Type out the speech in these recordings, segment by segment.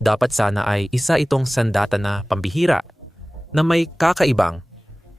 Dapat sana ay isa itong sandata na pambihira na may kakaibang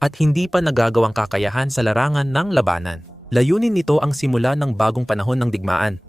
at hindi pa nagagawang kakayahan sa larangan ng labanan. Layunin nito ang simula ng bagong panahon ng digmaan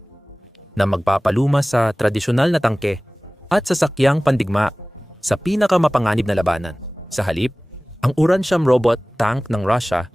na magpapaluma sa tradisyonal na tangke at sasakyang pandigma sa pinakamapanganib na labanan. Sa halip, ang Uransham robot tank ng Russia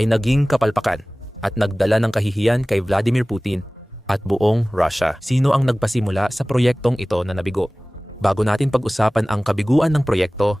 ay naging kapalpakan at nagdala ng kahihiyan kay Vladimir Putin at buong Russia. Sino ang nagpasimula sa proyektong ito na nabigo? Bago natin pag-usapan ang kabiguan ng proyekto,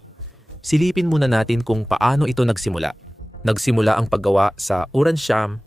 silipin muna natin kung paano ito nagsimula. Nagsimula ang paggawa sa Uransham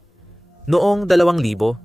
noong 2000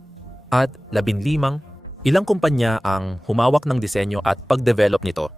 at 15 ilang kumpanya ang humawak ng disenyo at pagdevelop nito.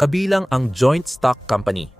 Kabilang ang Joint Stock Company,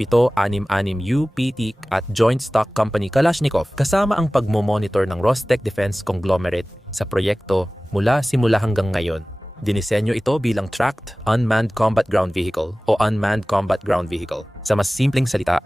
766 UPT at Joint Stock Company Kalashnikov kasama ang pagmomonitor ng Rostec Defense Conglomerate sa proyekto mula simula hanggang ngayon. Dinisenyo ito bilang Tracked Unmanned Combat Ground Vehicle o Unmanned Combat Ground Vehicle. Sa mas simpleng salita,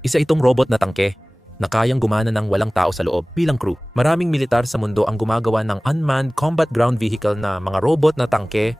isa itong robot na tangke na kayang gumana ng walang tao sa loob bilang crew. Maraming militar sa mundo ang gumagawa ng Unmanned Combat Ground Vehicle na mga robot na tangke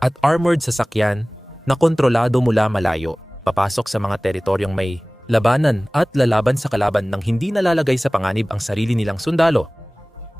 at armored sasakyan na kontrolado mula malayo, papasok sa mga teritoryong may labanan at lalaban sa kalaban nang hindi nalalagay sa panganib ang sarili nilang sundalo.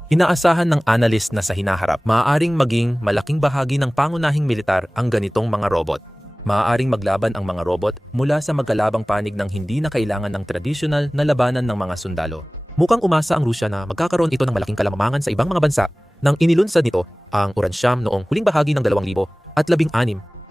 Inaasahan ng analyst na sa hinaharap, maaaring maging malaking bahagi ng pangunahing militar ang ganitong mga robot. Maaaring maglaban ang mga robot mula sa magkalabang panig ng hindi na kailangan ng tradisyonal na labanan ng mga sundalo. Mukhang umasa ang Rusya na magkakaroon ito ng malaking kalamamangan sa ibang mga bansa nang inilunsad nito ang Uransham noong huling bahagi ng 2000 at 16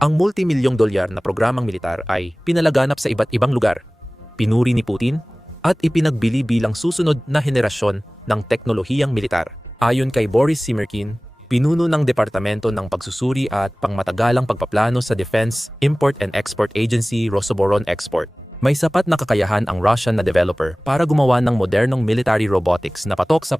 ang multimilyong dolyar na programang militar ay pinalaganap sa iba't ibang lugar. Pinuri ni Putin at ipinagbili bilang susunod na henerasyon ng teknolohiyang militar. Ayon kay Boris Simerkin, pinuno ng Departamento ng Pagsusuri at Pangmatagalang Pagpaplano sa Defense Import and Export Agency Rosoboron Export. May sapat na kakayahan ang Russian na developer para gumawa ng modernong military robotics na patok sa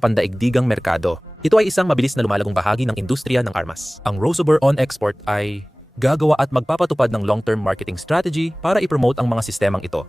pandaigdigang merkado. Ito ay isang mabilis na lumalagong bahagi ng industriya ng armas. Ang Rosoboron Export ay gagawa at magpapatupad ng long-term marketing strategy para ipromote ang mga sistemang ito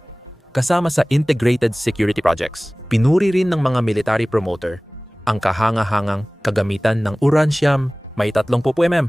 kasama sa integrated security projects. Pinuri rin ng mga military promoter ang kahanga-hangang kagamitan ng Urantium may 30 mm,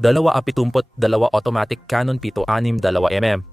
dalawa apitumpot dalawa automatic cannon 7.62 mm,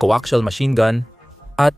coaxial machine gun, at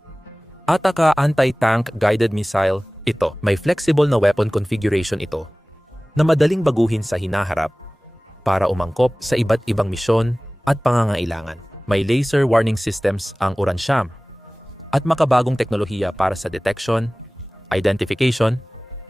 Ataka anti-tank guided missile ito. May flexible na weapon configuration ito na madaling baguhin sa hinaharap para umangkop sa iba't ibang misyon at pangangailangan. May laser warning systems ang Uransham at makabagong teknolohiya para sa detection, identification,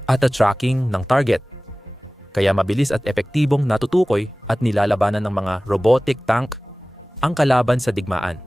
at the tracking ng target. Kaya mabilis at epektibong natutukoy at nilalabanan ng mga robotic tank ang kalaban sa digmaan.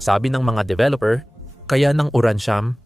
Sabi ng mga developer, kaya ng Uransham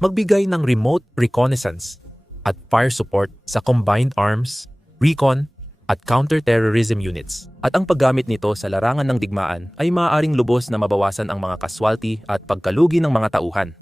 magbigay ng remote reconnaissance at fire support sa combined arms, recon, at counter-terrorism units. At ang paggamit nito sa larangan ng digmaan ay maaaring lubos na mabawasan ang mga kaswalty at pagkalugi ng mga tauhan.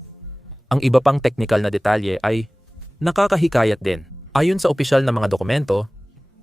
Ang iba pang technical na detalye ay nakakahikayat din. Ayon sa opisyal na mga dokumento,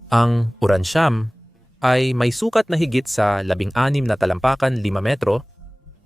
ang Uransham ay may sukat na higit sa 16 na talampakan 5 metro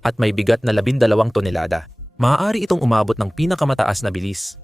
at may bigat na 12 tonelada. Maaari itong umabot ng pinakamataas na bilis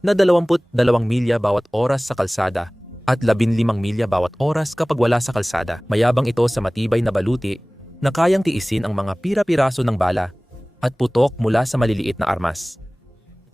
na 22 milya bawat oras sa kalsada at 15 milya bawat oras kapag wala sa kalsada. Mayabang ito sa matibay na baluti na kayang tiisin ang mga pira-piraso ng bala at putok mula sa maliliit na armas.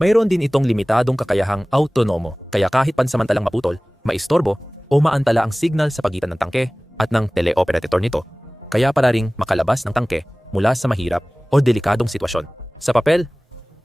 Mayroon din itong limitadong kakayahang autonomo, kaya kahit pansamantalang maputol, maistorbo o maantala ang signal sa pagitan ng tangke at ng teleoperator nito, kaya para ring makalabas ng tangke mula sa mahirap o delikadong sitwasyon. Sa papel,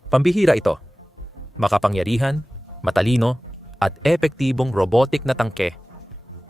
pambihira ito. Makapangyarihan, matalino at epektibong robotic na tangke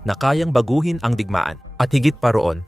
na kayang baguhin ang digmaan. At higit pa roon,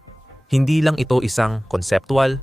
hindi lang ito isang conceptual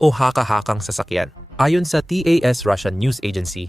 o haka-hakang sasakyan. Ayon sa TAS Russian News Agency,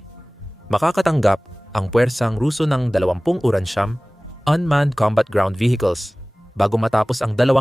makakatanggap ang puwersang Ruso ng 20 Uransham unmanned combat ground vehicles bago matapos ang 2,000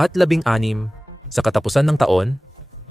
at 16 sa katapusan ng taon,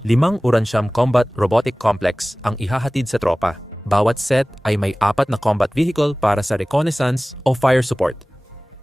limang Uransham Combat Robotic Complex ang ihahatid sa tropa. Bawat set ay may apat na combat vehicle para sa reconnaissance o fire support,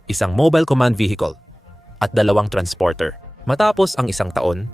isang mobile command vehicle, at dalawang transporter. Matapos ang isang taon,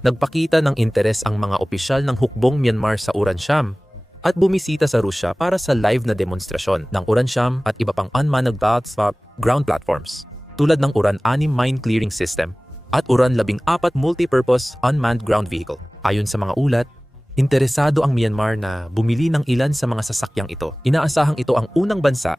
nagpakita ng interes ang mga opisyal ng hukbong Myanmar sa Uransham at bumisita sa Rusya para sa live na demonstrasyon ng Uransham at iba pang unmanned battlefield ground platforms tulad ng Uran-6 mine clearing system at Uran-14 multi-purpose unmanned ground vehicle. Ayon sa mga ulat, interesado ang Myanmar na bumili ng ilan sa mga sasakyang ito. Inaasahang ito ang unang bansa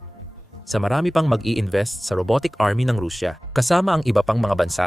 sa marami pang mag invest sa robotic army ng Rusya kasama ang iba pang mga bansa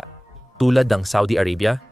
tulad ng Saudi Arabia,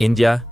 India,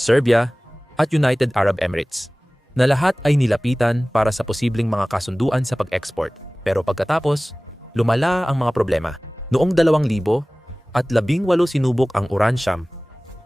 Serbia, at United Arab Emirates na lahat ay nilapitan para sa posibleng mga kasunduan sa pag-export. Pero pagkatapos, lumala ang mga problema. Noong 2000 at labing walo sinubok ang Uransham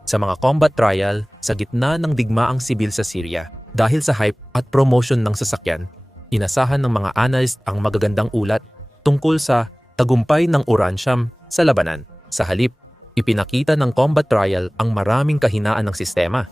sa mga combat trial sa gitna ng digmaang sibil sa Syria. Dahil sa hype at promotion ng sasakyan, inasahan ng mga analyst ang magagandang ulat tungkol sa tagumpay ng Uransham sa labanan. Sa halip, ipinakita ng combat trial ang maraming kahinaan ng sistema.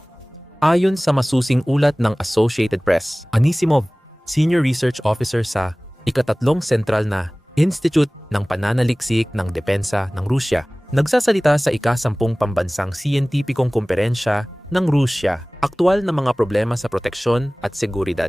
Ayon sa masusing ulat ng Associated Press, Anisimov, Senior Research Officer sa ikatatlong sentral na Institute ng Pananaliksik ng Depensa ng Rusya, nagsasalita sa ikasampung pambansang siyentipikong komperensya ng Rusya, aktual na mga problema sa proteksyon at seguridad.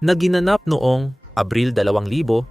Naginanap noong Abril 2000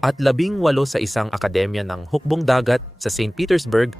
at labing walo sa isang akademya ng hukbong dagat sa St. Petersburg,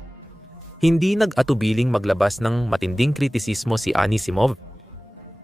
hindi nag-atubiling maglabas ng matinding kritisismo si Anisimov.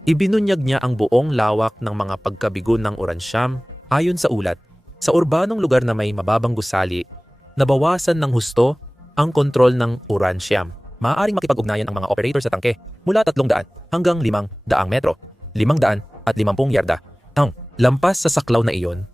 Ibinunyag niya ang buong lawak ng mga pagkabigo ng Uransham ayon sa ulat. Sa urbanong lugar na may mababang gusali, nabawasan ng husto ang kontrol ng Uransham. Maaaring makipag-ugnayan ang mga operator sa tangke mula 300 hanggang 500 metro, 500 at 50 yarda. Ang lampas sa saklaw na iyon,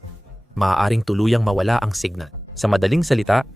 maaaring tuluyang mawala ang signal. Sa madaling salita,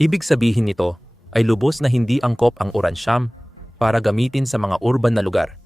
ibig sabihin nito ay lubos na hindi angkop ang Uransham para gamitin sa mga urban na lugar.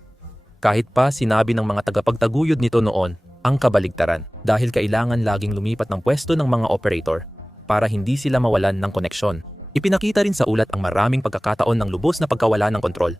Kahit pa sinabi ng mga tagapagtaguyod nito noon ang kabaligtaran dahil kailangan laging lumipat ng pwesto ng mga operator para hindi sila mawalan ng koneksyon. Ipinakita rin sa ulat ang maraming pagkakataon ng lubos na pagkawala ng kontrol.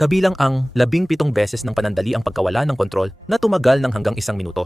Kabilang ang labing pitong beses ng panandali ang pagkawala ng kontrol na tumagal ng hanggang isang minuto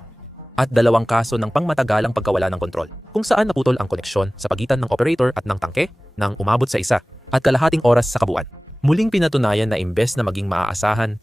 at dalawang kaso ng pangmatagalang pagkawala ng kontrol kung saan naputol ang koneksyon sa pagitan ng operator at ng tangke nang umabot sa isa at kalahating oras sa kabuuan. Muling pinatunayan na imbes na maging maaasahan,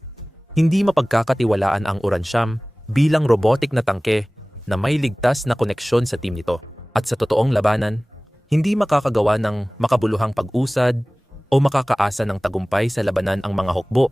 hindi mapagkakatiwalaan ang Uransham bilang robotic na tangke na may ligtas na koneksyon sa team nito. At sa totoong labanan, hindi makakagawa ng makabuluhang pag-usad o makakaasa ng tagumpay sa labanan ang mga hukbo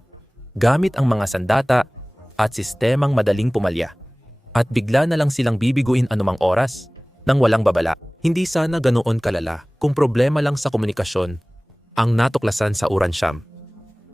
gamit ang mga sandata at sistemang madaling pumalya. At bigla na lang silang bibiguin anumang oras nang walang babala. Hindi sana ganoon kalala kung problema lang sa komunikasyon ang natuklasan sa Uransham.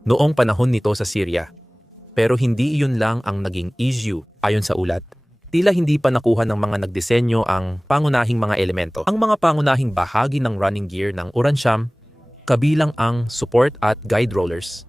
Noong panahon nito sa Syria, pero hindi iyon lang ang naging issue ayon sa ulat. Tila hindi pa nakuha ng mga nagdisenyo ang pangunahing mga elemento. Ang mga pangunahing bahagi ng running gear ng Uransham, kabilang ang support at guide rollers.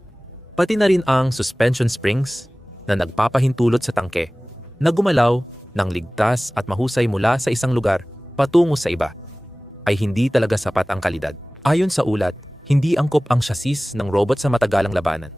Pati na rin ang suspension springs na nagpapahintulot sa tangke na gumalaw ng ligtas at mahusay mula sa isang lugar patungo sa iba ay hindi talaga sapat ang kalidad. Ayon sa ulat, hindi angkop ang chassis ng robot sa matagalang labanan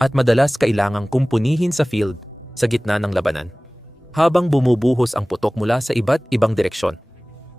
at madalas kailangang kumpunihin sa field sa gitna ng labanan habang bumubuhos ang putok mula sa iba't ibang direksyon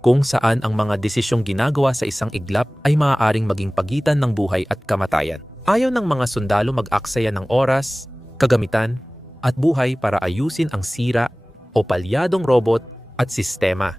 kung saan ang mga desisyong ginagawa sa isang iglap ay maaaring maging pagitan ng buhay at kamatayan. Ayaw ng mga sundalo mag-aksaya ng oras, kagamitan, at buhay para ayusin ang sira o palyadong robot at sistema.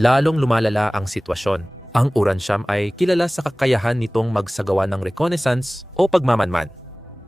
Lalong lumalala ang sitwasyon. Ang Uransham ay kilala sa kakayahan nitong magsagawa ng reconnaissance o pagmamanman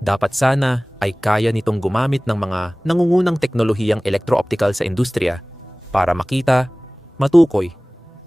dapat sana ay kaya nitong gumamit ng mga nangungunang teknolohiyang electro-optical sa industriya para makita, matukoy,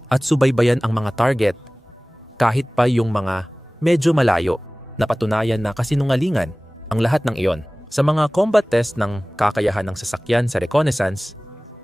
at subaybayan ang mga target kahit pa yung mga medyo malayo na patunayan na kasinungalingan ang lahat ng iyon. Sa mga combat test ng kakayahan ng sasakyan sa reconnaissance,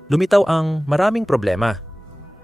lumitaw ang maraming problema.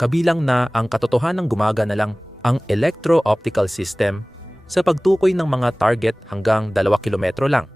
Kabilang na ang katotohanan ng gumagana lang ang electro-optical system sa pagtukoy ng mga target hanggang 2 kilometro lang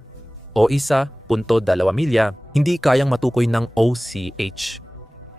o 1.2 milya, hindi kayang matukoy ng OCH.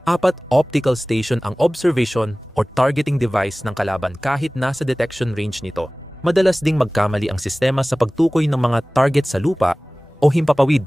Apat optical station ang observation or targeting device ng kalaban kahit nasa detection range nito. Madalas ding magkamali ang sistema sa pagtukoy ng mga target sa lupa o himpapawid.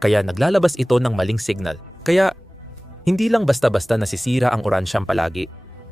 Kaya naglalabas ito ng maling signal. Kaya hindi lang basta-basta nasisira ang Uransham palagi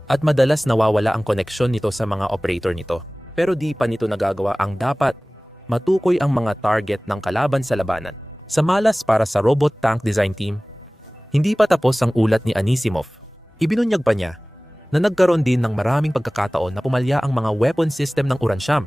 at madalas nawawala ang koneksyon nito sa mga operator nito pero di pa nito nagagawa ang dapat matukoy ang mga target ng kalaban sa labanan. Sa malas para sa robot tank design team, hindi pa tapos ang ulat ni Anisimov. Ibinunyag pa niya na nagkaroon din ng maraming pagkakataon na pumalya ang mga weapon system ng Uransham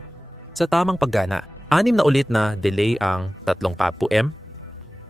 sa tamang paggana. Anim na ulit na delay ang 35M,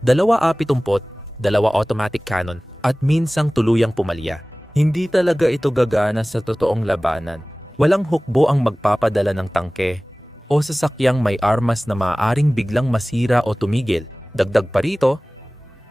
dalawa A-70, dalawa automatic cannon, at minsang tuluyang pumalya. Hindi talaga ito gagana sa totoong labanan. Walang hukbo ang magpapadala ng tangke o sasakyang may armas na maaaring biglang masira o tumigil. Dagdag pa rito,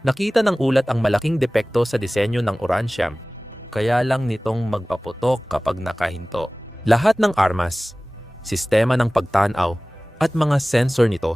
nakita ng ulat ang malaking depekto sa disenyo ng Urantium. Kaya lang nitong magpaputok kapag nakahinto. Lahat ng armas, sistema ng pagtanaw, at mga sensor nito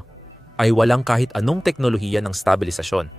ay walang kahit anong teknolohiya ng stabilisasyon.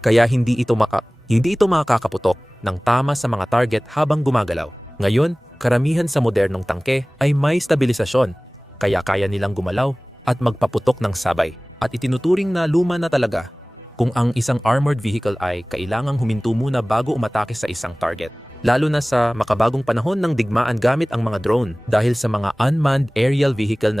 Kaya hindi ito maka hindi ito makakaputok ng tama sa mga target habang gumagalaw. Ngayon, karamihan sa modernong tangke ay may stabilisasyon, kaya kaya nilang gumalaw at magpaputok ng sabay. At itinuturing na luma na talaga kung ang isang armored vehicle ay kailangang huminto muna bago umatake sa isang target. Lalo na sa makabagong panahon ng digmaan gamit ang mga drone dahil sa mga unmanned aerial vehicle na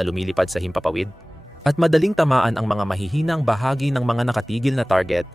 lumilipad sa himpapawid at madaling tamaan ang mga mahihinang bahagi ng mga nakatigil na target,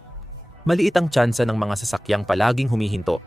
maliit ang tsansa ng mga sasakyang palaging humihinto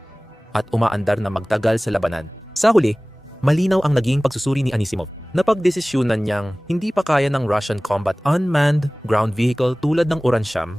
at umaandar na magtagal sa labanan. Sa huli, malinaw ang naging pagsusuri ni Anisimov na pagdesisyunan niyang hindi pa kaya ng Russian combat unmanned ground vehicle tulad ng Uransham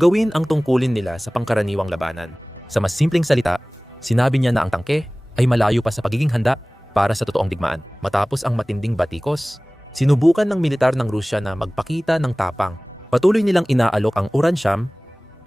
gawin ang tungkulin nila sa pangkaraniwang labanan. Sa mas simpleng salita, sinabi niya na ang tangke ay malayo pa sa pagiging handa para sa totoong digmaan. Matapos ang matinding batikos, sinubukan ng militar ng Rusya na magpakita ng tapang. Patuloy nilang inaalok ang Uransham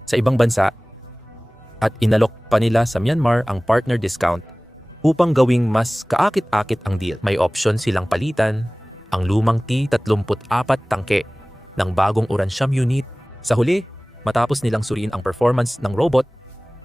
sa ibang bansa at inalok pa nila sa Myanmar ang partner discount upang gawing mas kaakit-akit ang deal. May option silang palitan ang lumang T-34 tangke ng bagong Uransham unit. Sa huli, matapos nilang suriin ang performance ng robot,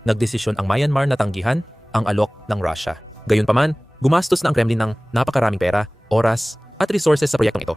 nagdesisyon ang Myanmar na tanggihan ang alok ng Russia. Gayunpaman, gumastos na ang Kremlin ng napakaraming pera, oras, at resources sa proyektong ito.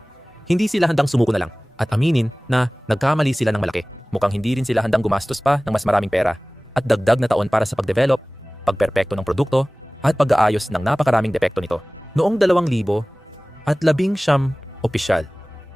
Hindi sila handang sumuko na lang at aminin na nagkamali sila ng malaki. Mukhang hindi rin sila handang gumastos pa ng mas maraming pera at dagdag na taon para sa pagdevelop, pagperpekto ng produkto, at pag-aayos ng napakaraming depekto nito. Noong 2000 at labing siyam opisyal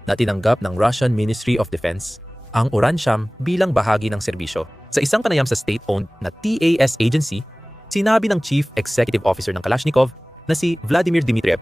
na tinanggap ng Russian Ministry of Defense ang Uransham bilang bahagi ng serbisyo. Sa isang panayam sa state-owned na TAS agency, sinabi ng Chief Executive Officer ng Kalashnikov na si Vladimir Dmitriev,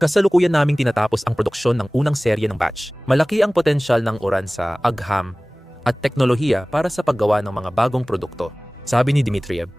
kasalukuyan naming tinatapos ang produksyon ng unang serye ng batch. Malaki ang potensyal ng Uran sa agham at teknolohiya para sa paggawa ng mga bagong produkto. Sabi ni Dmitriev,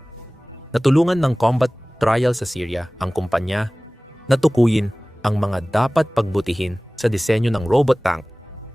natulungan ng combat trial sa Syria ang kumpanya na tukuyin ang mga dapat pagbutihin sa disenyo ng robot tank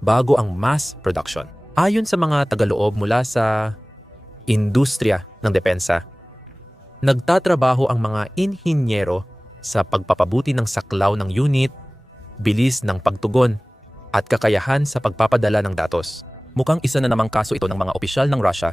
bago ang mass production. Ayon sa mga tagaloob mula sa industriya ng depensa, nagtatrabaho ang mga inhinyero sa pagpapabuti ng saklaw ng unit, bilis ng pagtugon, at kakayahan sa pagpapadala ng datos. Mukhang isa na namang kaso ito ng mga opisyal ng Russia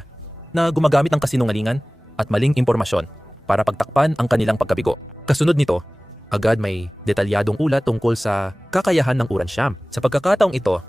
na gumagamit ng kasinungalingan at maling impormasyon para pagtakpan ang kanilang pagkabigo. Kasunod nito, agad may detalyadong ulat tungkol sa kakayahan ng Uransham. Sa pagkakataong ito,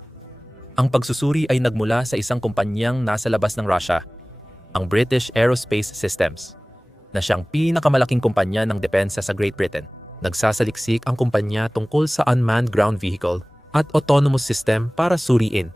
ang pagsusuri ay nagmula sa isang kumpanyang nasa labas ng Russia, ang British Aerospace Systems, na siyang pinakamalaking kumpanya ng depensa sa Great Britain. Nagsasaliksik ang kumpanya tungkol sa unmanned ground vehicle at autonomous system para suriin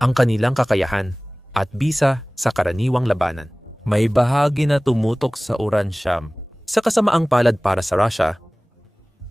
ang kanilang kakayahan at bisa sa karaniwang labanan. May bahagi na tumutok sa Uransham. Sa kasamaang palad para sa Russia,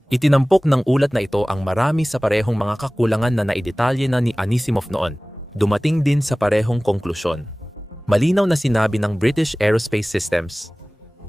Itinampok ng ulat na ito ang marami sa parehong mga kakulangan na naidetalye na ni Anisimov noon. Dumating din sa parehong konklusyon. Malinaw na sinabi ng British Aerospace Systems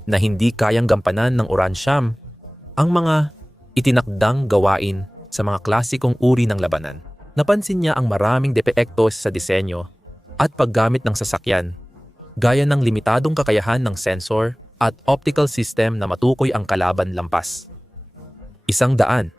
na hindi kayang gampanan ng Uransham ang mga itinakdang gawain sa mga klasikong uri ng labanan. Napansin niya ang maraming depekto sa disenyo at paggamit ng sasakyan, gaya ng limitadong kakayahan ng sensor at optical system na matukoy ang kalaban lampas isang daan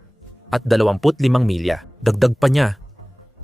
at 25 milya. Dagdag pa niya,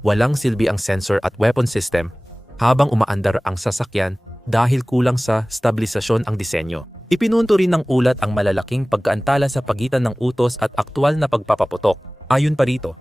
walang silbi ang sensor at weapon system habang umaandar ang sasakyan dahil kulang sa stabilisasyon ang disenyo. Ipinunto rin ng ulat ang malalaking pagkaantala sa pagitan ng utos at aktwal na pagpapaputok. Ayon pa rito,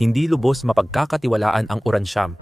hindi lubos mapagkakatiwalaan ang Uransham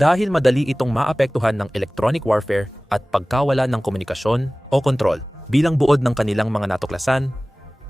dahil madali itong maapektuhan ng electronic warfare at pagkawala ng komunikasyon o kontrol. Bilang buod ng kanilang mga natuklasan,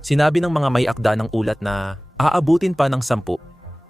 Sinabi ng mga may akda ng ulat na aabutin pa ng 10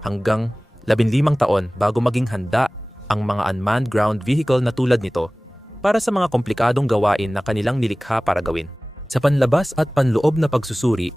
hanggang 15 taon bago maging handa ang mga unmanned ground vehicle na tulad nito para sa mga komplikadong gawain na kanilang nilikha para gawin. Sa panlabas at panloob na pagsusuri,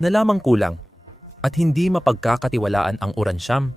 na lamang kulang at hindi mapagkakatiwalaan ang Uransham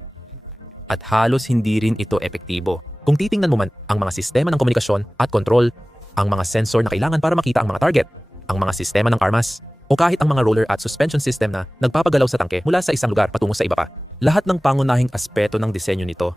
at halos hindi rin ito epektibo. Kung titingnan mo man ang mga sistema ng komunikasyon at kontrol, ang mga sensor na kailangan para makita ang mga target, ang mga sistema ng armas, o kahit ang mga roller at suspension system na nagpapagalaw sa tangke mula sa isang lugar patungo sa iba pa. Lahat ng pangunahing aspeto ng disenyo nito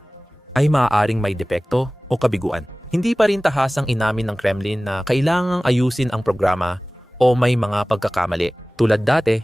ay maaaring may depekto o kabiguan. Hindi pa rin tahasang inamin ng Kremlin na kailangang ayusin ang programa o may mga pagkakamali. Tulad dati,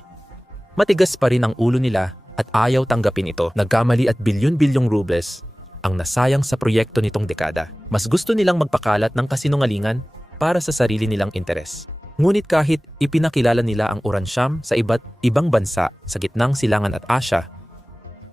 matigas pa rin ang ulo nila at ayaw tanggapin ito. Nagkamali at bilyon-bilyong rubles ang nasayang sa proyekto nitong dekada. Mas gusto nilang magpakalat ng kasinungalingan para sa sarili nilang interes. Ngunit kahit ipinakilala nila ang Uransham sa iba't ibang bansa sa gitnang silangan at Asya,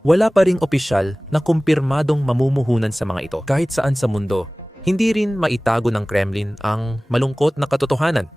wala pa ring opisyal na kumpirmadong mamumuhunan sa mga ito kahit saan sa mundo. Hindi rin maitago ng Kremlin ang malungkot na katotohanan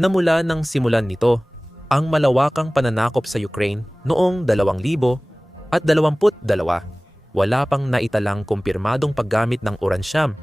na mula nang simulan nito ang malawakang pananakop sa Ukraine noong 2000 at 22, wala pang naitalang kumpirmadong paggamit ng Uransham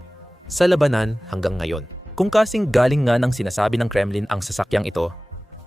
sa labanan hanggang ngayon. Kung kasing galing nga ng sinasabi ng Kremlin ang sasakyang ito,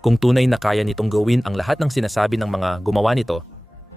kung tunay na kaya nitong gawin ang lahat ng sinasabi ng mga gumawa nito,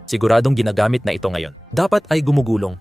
siguradong ginagamit na ito ngayon. Dapat ay gumugulong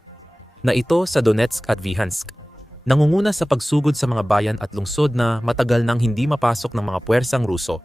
na ito sa Donetsk at Vihansk. Nangunguna sa pagsugod sa mga bayan at lungsod na matagal nang hindi mapasok ng mga puwersang Ruso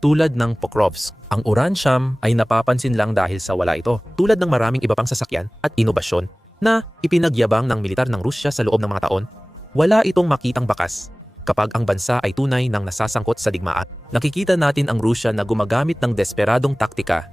tulad ng Pokrovsk. Ang Uransham ay napapansin lang dahil sa wala ito, tulad ng maraming iba pang sasakyan at inobasyon na ipinagyabang ng militar ng Rusya sa loob ng mga taon. Wala itong makitang bakas kapag ang bansa ay tunay nang nasasangkot sa digmaan. Nakikita natin ang Rusya na gumagamit ng desperadong taktika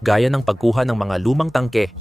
gaya ng pagkuha ng mga lumang tangke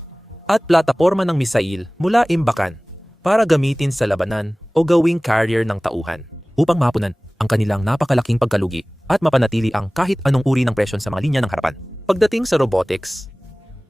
at plataporma ng misail mula imbakan para gamitin sa labanan o gawing carrier ng tauhan upang mapunan ang kanilang napakalaking pagkalugi at mapanatili ang kahit anong uri ng presyon sa mga linya ng harapan. Pagdating sa robotics,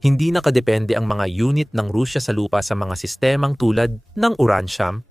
hindi nakadepende ang mga unit ng Rusya sa lupa sa mga sistemang tulad ng Uransham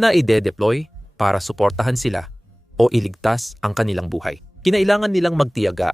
na ide-deploy para suportahan sila o iligtas ang kanilang buhay. Kinailangan nilang magtiyaga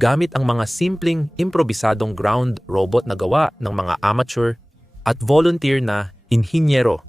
gamit ang mga simpleng improbisadong ground robot na gawa ng mga amateur at volunteer na inhinyero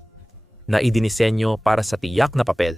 na idinisenyo para sa tiyak na papel,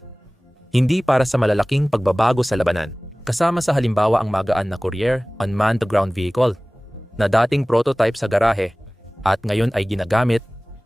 hindi para sa malalaking pagbabago sa labanan. Kasama sa halimbawa ang magaan na Courier Unmanned Ground Vehicle na dating prototype sa garahe at ngayon ay ginagamit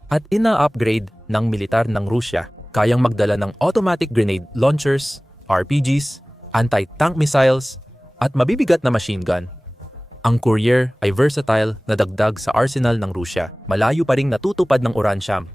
at ina-upgrade ng militar ng Rusya kayang magdala ng automatic grenade launchers, RPGs, anti-tank missiles, at mabibigat na machine gun. Ang Courier ay versatile na dagdag sa arsenal ng Rusya. Malayo pa ring natutupad ng Uransham.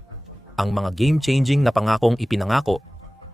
Ang mga game-changing na pangakong ipinangako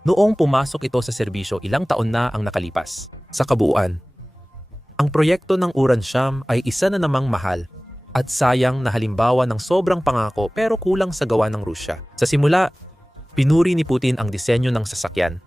noong pumasok ito sa serbisyo ilang taon na ang nakalipas. Sa kabuuan, ang proyekto ng Uransham ay isa na namang mahal at sayang na halimbawa ng sobrang pangako pero kulang sa gawa ng Rusya. Sa simula, pinuri ni Putin ang disenyo ng sasakyan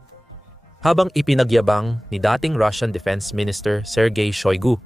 habang ipinagyabang ni dating Russian Defense Minister Sergei Shoigu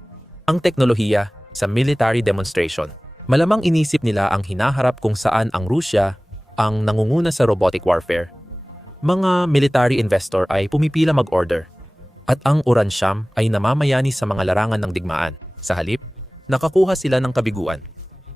ang teknolohiya sa military demonstration. Malamang inisip nila ang hinaharap kung saan ang Rusya ang nangunguna sa robotic warfare. Mga military investor ay pumipila mag-order at ang Uransham ay namamayani sa mga larangan ng digmaan. Sa halip, nakakuha sila ng kabiguan.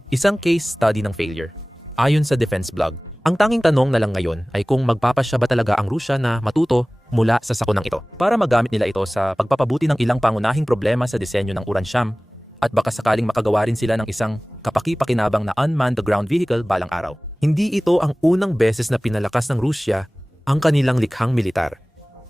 Isang case study ng failure. Ayon sa defense blog, ang tanging tanong na lang ngayon ay kung magpapasya ba talaga ang Rusya na matuto mula sa sakunang ito para magamit nila ito sa pagpapabuti ng ilang pangunahing problema sa disenyo ng Uransham at baka sakaling makagawa rin sila ng isang kapaki-pakinabang na unmanned ground vehicle balang araw. Hindi ito ang unang beses na pinalakas ng Rusya ang kanilang likhang militar.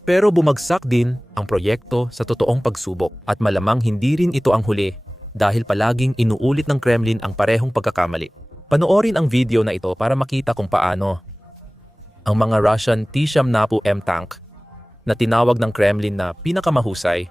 Pero bumagsak din ang proyekto sa totoong pagsubok at malamang hindi rin ito ang huli dahil palaging inuulit ng Kremlin ang parehong pagkakamali. Panoorin ang video na ito para makita kung paano ang mga Russian T-Shamnapu M-Tank na tinawag ng Kremlin na pinakamahusay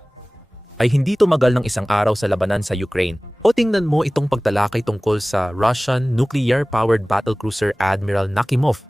ay hindi tumagal ng isang araw sa labanan sa Ukraine. O tingnan mo itong pagtalakay tungkol sa Russian nuclear-powered battlecruiser Admiral Nakimov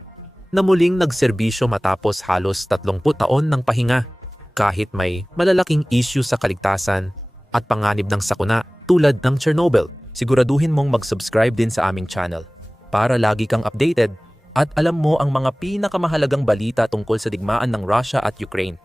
na muling nagserbisyo matapos halos 30 taon ng pahinga kahit may malalaking issue sa kaligtasan at panganib ng sakuna tulad ng Chernobyl siguraduhin mong mag-subscribe din sa aming channel para lagi kang updated at alam mo ang mga pinakamahalagang balita tungkol sa digmaan ng Russia at Ukraine.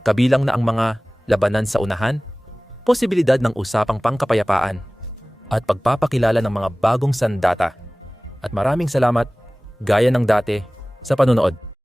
Kabilang na ang mga labanan sa unahan, posibilidad ng usapang pangkapayapaan, at pagpapakilala ng mga bagong sandata. At maraming salamat, gaya ng dati, sa panonood.